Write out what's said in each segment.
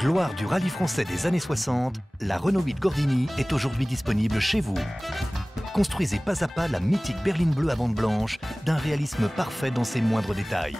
Gloire du rallye français des années 60, la Renault 8 Gordini est aujourd'hui disponible chez vous. Construisez pas à pas la mythique berline bleue à bande blanche d'un réalisme parfait dans ses moindres détails.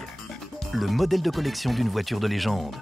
Le modèle de collection d'une voiture de légende.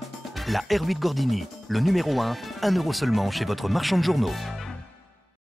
La R8 Gordini, le numéro 1, 1 euro seulement chez votre marchand de journaux.